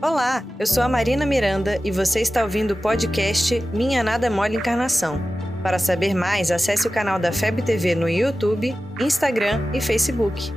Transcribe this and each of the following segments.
Olá, eu sou a Marina Miranda e você está ouvindo o podcast Minha Nada Mole Encarnação. Para saber mais, acesse o canal da FEB TV no YouTube, Instagram e Facebook.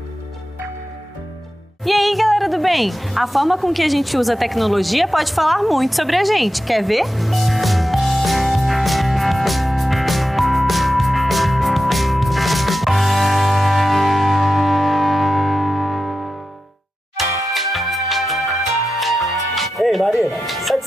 E aí, galera do bem? A forma com que a gente usa a tecnologia pode falar muito sobre a gente. Quer ver? Ei,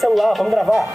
celular, vamos gravar.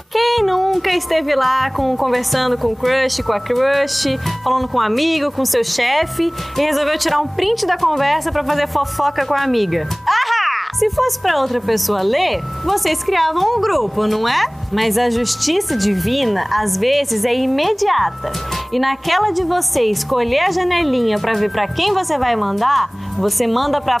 Quem nunca esteve lá com, conversando com o crush, com a crush, falando com um amigo, com seu chefe e resolveu tirar um print da conversa para fazer fofoca com a amiga? Ahá! Se fosse para outra pessoa ler, vocês criavam um grupo, não é? Mas a justiça divina às vezes é imediata. E naquela de você escolher a janelinha para ver para quem você vai mandar, você manda para a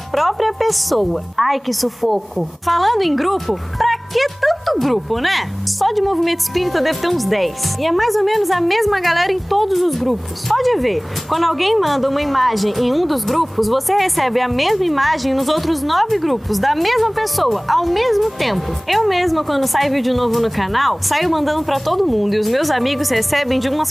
própria pessoa. Ai, que sufoco. Falando em grupo, pra que tanto grupo, né? Só de movimento espírita deve ter uns 10. E é mais ou menos a mesma galera em todos os grupos. Pode ver, quando alguém manda uma imagem em um dos grupos, você recebe a mesma imagem nos outros nove grupos da mesma pessoa ao mesmo tempo. Eu mesma, quando sai vídeo novo no canal, saio mandando para todo mundo e os meus amigos recebem de umas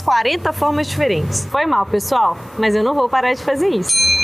40 formas diferentes. Foi mal, pessoal, mas eu não vou parar de fazer isso.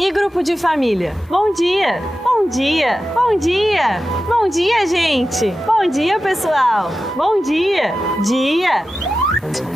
E grupo de família? Bom dia! Bom dia! Bom dia! Bom dia, gente! Bom dia, pessoal! Bom dia! Dia!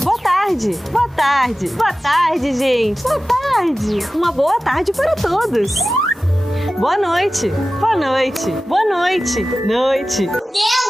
Boa tarde! Boa tarde! Boa tarde, gente! Boa tarde! Uma boa tarde para todos! Boa noite! Boa noite! Boa noite! Noite! Deu!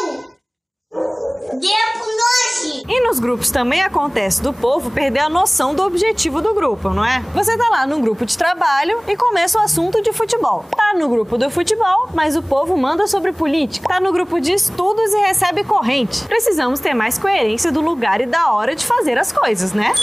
Nós! E nos grupos também acontece do povo perder a noção do objetivo do grupo, não é? Você tá lá num grupo de trabalho e começa o assunto de futebol. Tá no grupo do futebol, mas o povo manda sobre política. Tá no grupo de estudos e recebe corrente. Precisamos ter mais coerência do lugar e da hora de fazer as coisas, né?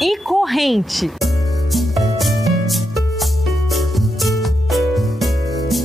E corrente.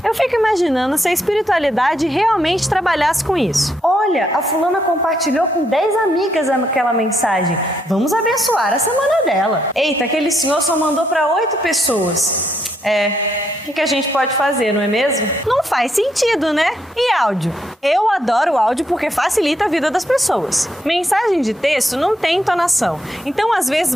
Eu fico imaginando se a espiritualidade realmente trabalhasse com isso. Olha, a fulana compartilhou com 10 amigas aquela mensagem. Vamos abençoar a semana dela. Eita, aquele senhor só mandou para 8 pessoas. É, o que, que a gente pode fazer, não é mesmo? Não faz sentido, né? E áudio? Eu adoro áudio porque facilita a vida das pessoas. Mensagem de texto não tem entonação. Então, às vezes,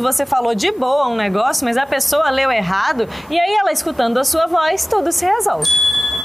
você falou de boa um negócio, mas a pessoa leu errado e aí ela escutando a sua voz, tudo se resolve.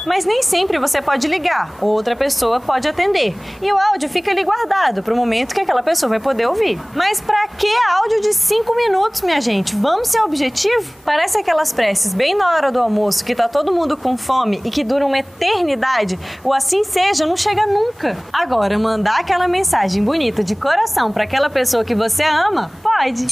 Mas nem sempre você pode ligar, outra pessoa pode atender. E o áudio fica ali guardado para o momento que aquela pessoa vai poder ouvir. Mas para que áudio de 5 minutos, minha gente? Vamos ser objetivo? Parece aquelas preces bem na hora do almoço que tá todo mundo com fome e que duram uma eternidade. O assim seja não chega nunca. Agora, mandar aquela mensagem bonita de coração para aquela pessoa que você ama, pode.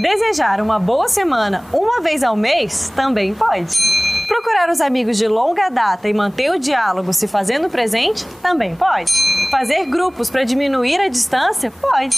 Desejar uma boa semana uma vez ao mês também pode. Procurar os amigos de longa data e manter o diálogo se fazendo presente também pode. Fazer grupos para diminuir a distância pode.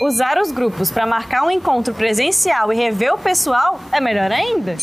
Usar os grupos para marcar um encontro presencial e rever o pessoal é melhor ainda.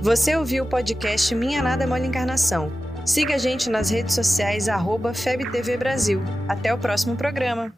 Você ouviu o podcast Minha Nada Mole Encarnação. Siga a gente nas redes sociais, FebTV Brasil. Até o próximo programa.